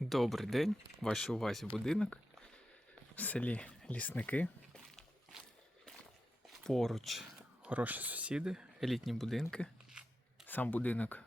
Добрий день, вашій увазі будинок в селі Лісники. Поруч хороші сусіди, елітні будинки. Сам будинок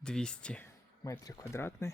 200 метрів квадратний.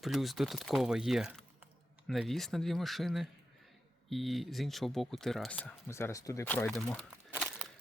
Плюс додатково є навіс на дві машини і з іншого боку тераса. Ми зараз туди пройдемо.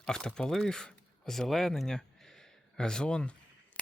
Автополив, озеленення, газон,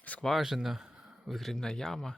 скважина, вигрібна яма,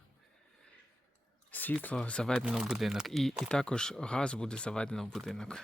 світло заведено в будинок. І, і також газ буде заведено в будинок.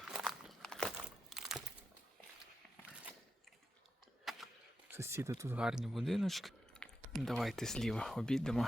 Сусіди тут гарні будиночки. Давайте зліва обійдемо.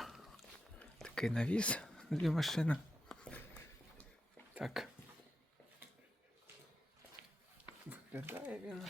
Такий навіс на дві машини. Так. Виглядає він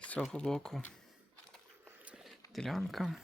з цього боку. Ділянка.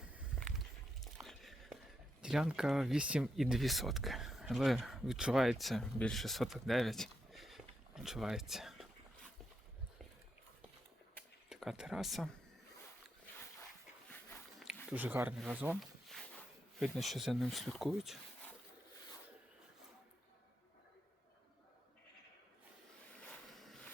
Ділянка 8,2 сотки. Але відчувається більше соток 9. Відчувається. Така тераса. Дуже гарний газон. Видно, що за ним слідкують.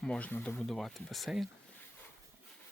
Можна добудувати басейн,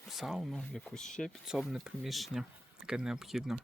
сауну, якусь ще підсобне приміщення, яке необхідно,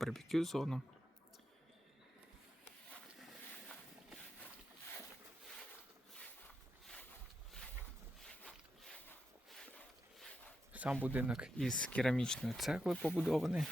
барбекю зону. Сам будинок із керамічної цегли побудований.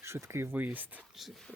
Швидкий виїзд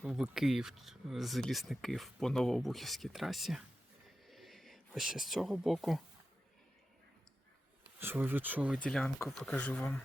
в Київ з лісників по Новообухівській трасі. Ось ще з цього боку. Що ви відчули ділянку, покажу вам.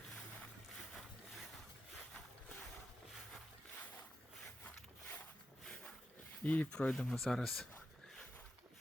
І пройдемо зараз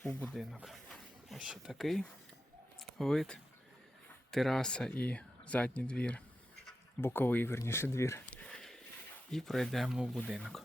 у будинок. Ось ще такий вид, тераса і задній двір, боковий, верніше двір. І пройдемо в будинок.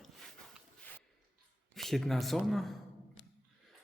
Вхідна зона.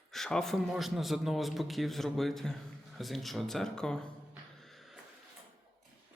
Шафи можна з одного з боків зробити, з іншого дзеркало.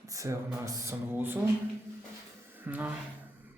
Це у нас санвузол на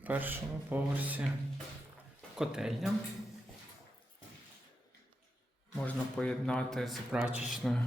першому поверсі. Котельня. Можна поєднати з прачечною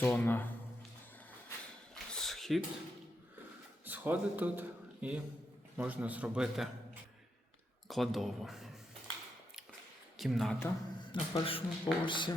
зона схід, сходи тут і можна зробити кладову. Кімната на першому поверсі.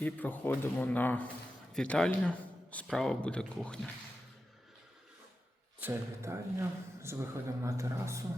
І проходимо на вітальню. Справа буде кухня. Це вітальня з виходом на терасу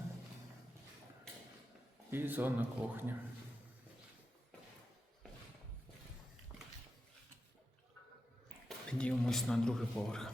і зона кухні. Підіймемось на другий поверх.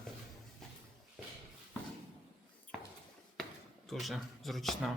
Дуже зручна,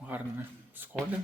гарні сходи.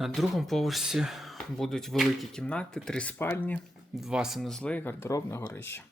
На другому поверсі будуть великі кімнати, три спальні, два санузли, гардеробне горище.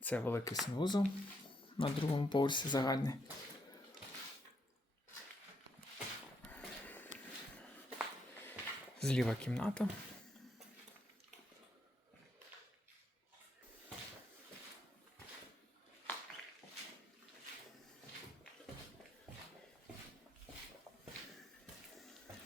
Це великий санвузол на другому поверсі загальний. Зліва кімната.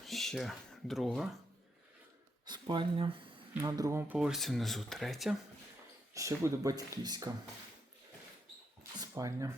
Ще друга спальня на другому поверсі, внизу третя. Ще буде батьківська спальня.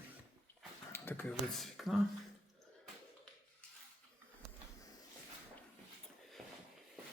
Такий вид з вікна.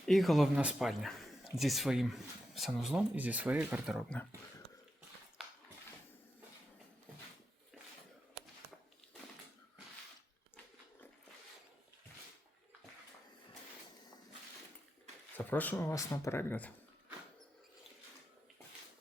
І головна спальня зі своїм санузлом і зі своєю гардеробною. Запрошую вас на перегляд.